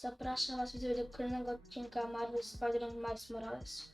Zapraszam Was widzowie do kolejnego odcinka Marvel Spider-Man Miles Morales.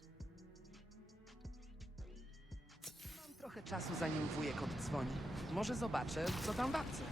Mam trochę czasu, zanim wujek oddzwoni. Może zobaczę, co tam w apce.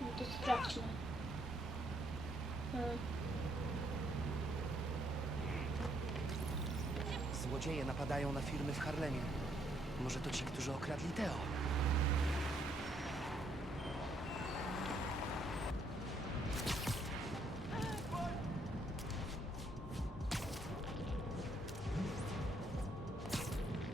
No to sprawdźmy. Hmm. Złodzieje napadają na firmy w Harlemie. Może to ci, którzy okradli Teo.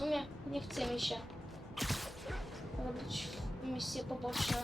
Sumie nie chce mi się robić misje poboczne.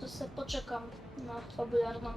To sobie poczekam na fabularną.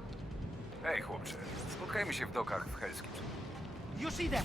Ej, chłopcze, spotkajmy się w dokach w Hellskim. Już idę!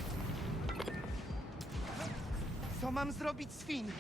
Co mam zrobić z Finn?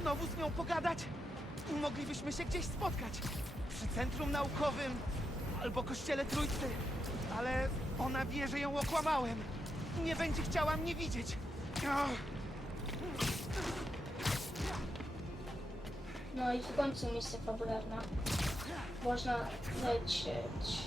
Znowu z nią pogadać? Moglibyśmy się gdzieś spotkać. Przy centrum naukowym albo kościele Trójcy. Ale ona wie, że ją okłamałem. Nie będzie chciała mnie widzieć. No i w końcu misja fabularna. Można lecieć.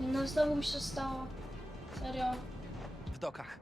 No znowu mi się stało. Serio. W dokach.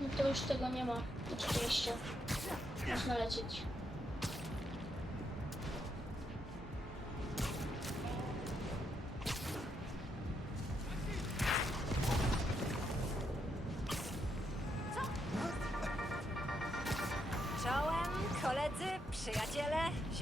No to już tego nie ma. Oczywiście. Można lecieć.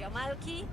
Ziomalki.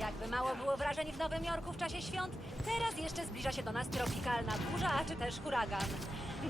Jakby mało było wrażeń w Nowym Jorku w czasie świąt, teraz jeszcze zbliża się do nas tropikalna burza, czy też huragan.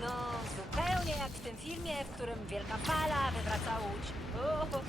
No, zupełnie jak w tym filmie, w którym wielka fala wywraca łódź. O, e,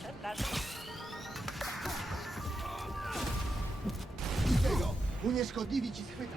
przepraszam. tego! Unieszkodliwi ci schwyta!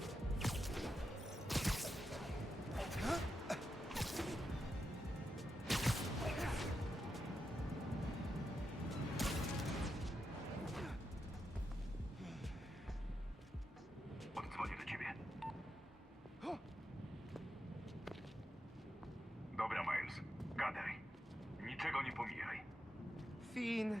Finn,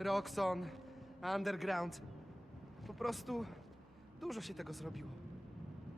Roxon, Underground. Po prostu dużo się tego zrobiło.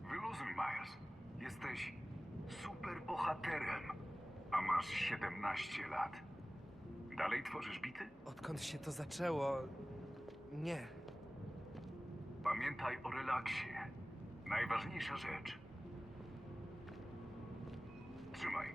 Wyluzuj, Miles. Jesteś super bohaterem, a masz 17 lat. Dalej tworzysz bity? Odkąd się to zaczęło? Nie. Pamiętaj o relaksie. Najważniejsza rzecz. Trzymaj.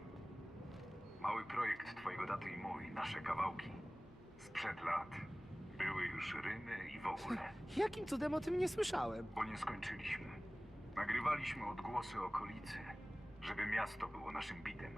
Mały projekt twojego taty i mój, nasze kawałki. Sprzed lat. Były już rymy i w ogóle. Jakim cudem o tym nie słyszałem? Bo nie skończyliśmy. Nagrywaliśmy odgłosy okolicy, żeby miasto było naszym bitem.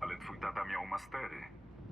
Ale twój tata miał mastery,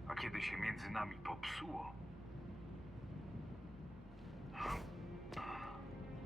a kiedy się między nami popsuło...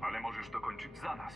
Ale możesz dokończyć za nas.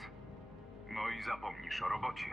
No i zapomnisz o robocie.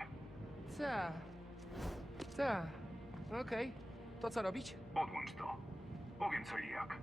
Ta. Ta. Okej. To co robić? Podłącz to. Powiem co i jak.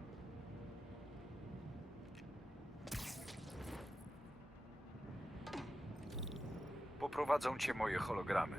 Poprowadzą cię moje hologramy.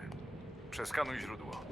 Przeskanuj źródło.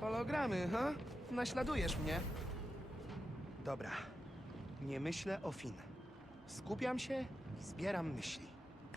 Hologramy, ha? Naśladujesz mnie. Dobra. Nie myślę o Finn. Skupiam się i zbieram myśli.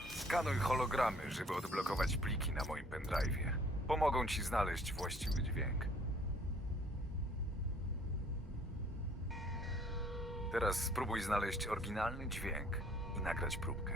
Skanuj hologramy, żeby odblokować pliki na moim pendrive'ie. Pomogą ci znaleźć właściwy dźwięk. Teraz spróbuj znaleźć oryginalny dźwięk i nagrać próbkę.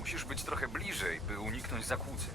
Musisz być trochę bliżej, by uniknąć zakłóceń.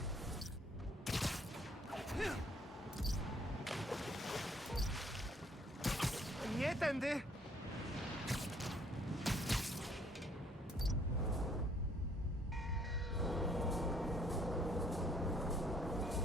Nie tędy!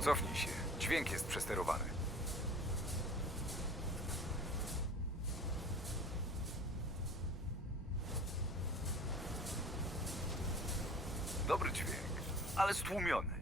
Cofnij się. Dźwięk jest przesterowany. Dobry dźwięk, ale stłumiony.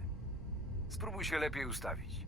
Spróbuj się lepiej ustawić.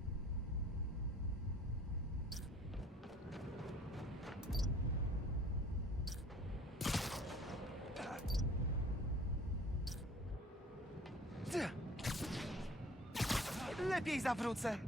lepiej zawrócę.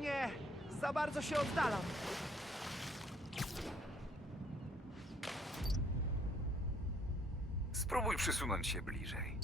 Nie, za bardzo się oddalam. Spróbuj przysunąć się bliżej.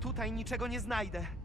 Tutaj niczego nie znajdę.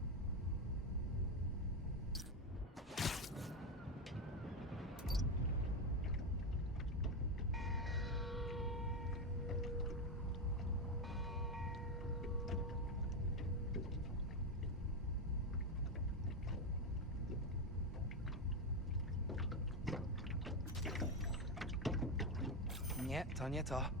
To nie to.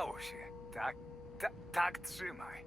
Udało się. Tak, tak, tak trzymaj.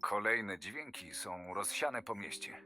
Kolejne dźwięki są rozsiane po mieście.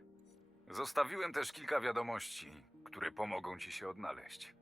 Zostawiłem też kilka wiadomości, które pomogą ci się odnaleźć.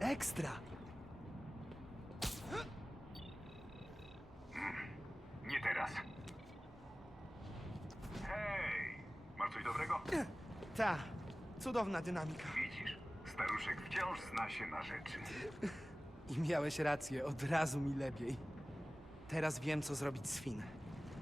Ekstra! Nie teraz. Hej! Masz coś dobrego? Ta, cudowna dynamika. Widzisz, staruszek wciąż zna się na rzeczy. I miałeś rację, od razu mi lepiej. Teraz wiem, co zrobić z Finn.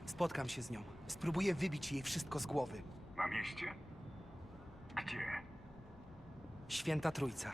Spotkam się z nią. Spróbuję wybić jej wszystko z głowy. Na mieście? Gdzie? Święta Trójca.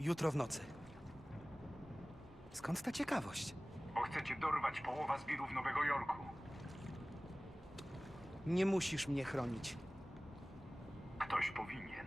Jutro w nocy. Skąd ta ciekawość? Bo chcecie dorwać połowa zbirów Nowego Jorku. Nie musisz mnie chronić. Ktoś powinien.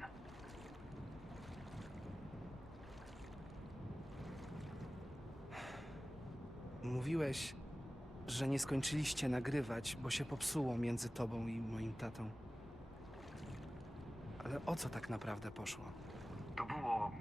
Mówiłeś, że nie skończyliście nagrywać, bo się popsuło między tobą i moim tatą. Ale o co tak naprawdę poszło? To było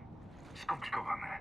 skomplikowane.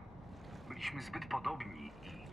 Byliśmy zbyt podobni i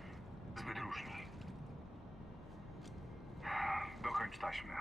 zbyt różni. Dokończ taśmę.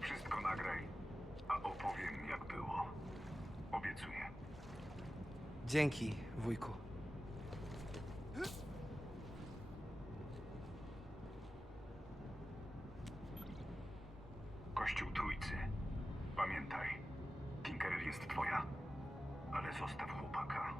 Wszystko nagraj, a opowiem jak było. Obiecuję. Dzięki, wujku. Kościół Trójcy. Pamiętaj, Tinkerer jest twoja, ale zostaw chłopaka.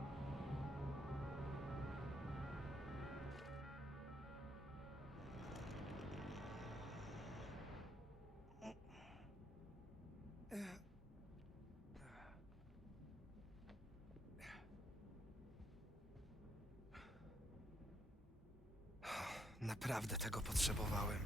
Naprawdę tego potrzebowałem.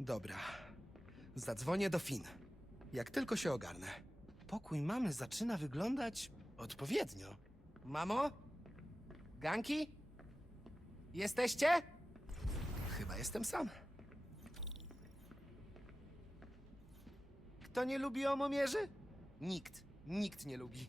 Dobra. Zadzwonię do Fin. Jak tylko się ogarnę. Pokój mamy zaczyna wyglądać odpowiednio. Mamo? Ganki? Jesteście? Chyba jestem sam. Kto nie lubi omomierzy? Nikt. Nikt nie lubi.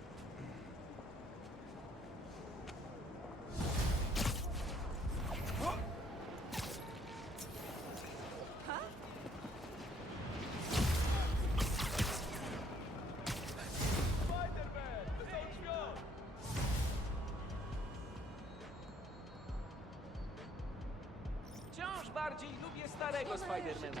Wciąż bardziej lubię starego Spidermana.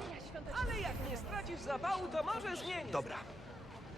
Ale jak nie stracisz zapału, to może zmienię. Dobra.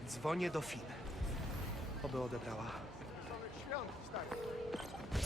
Dzwonię do Fin. Oby odebrała.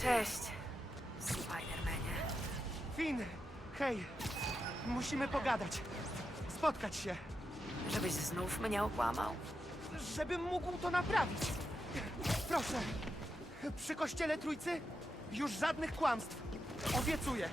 Cześć, Spidermanie. Fin! Hej! Musimy pogadać. Spotkać się. Żebyś znów mnie okłamał? Żebym mógł to naprawić. Proszę. Przy kościele trójcy już żadnych kłamstw. Obiecuję.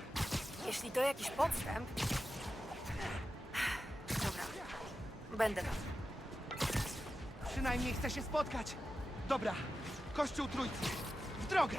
Jeśli to jakiś podstęp... Dobra, będę tam. Przynajmniej chcę się spotkać. Dobra. Kościół trójcy. W drogę.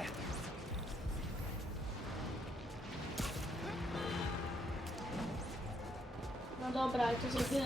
No dobra, ale to zrobię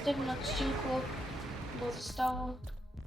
w tym odcinku, bo zostało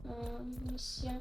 yy, misję.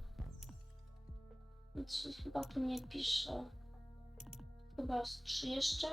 Więc chyba tu nie piszę. Chyba z trzy jeszcze.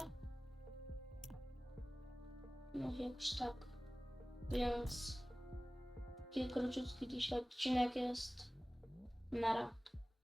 No więc tak. Więc taki króciutki dzisiaj odcinek jest. Nara.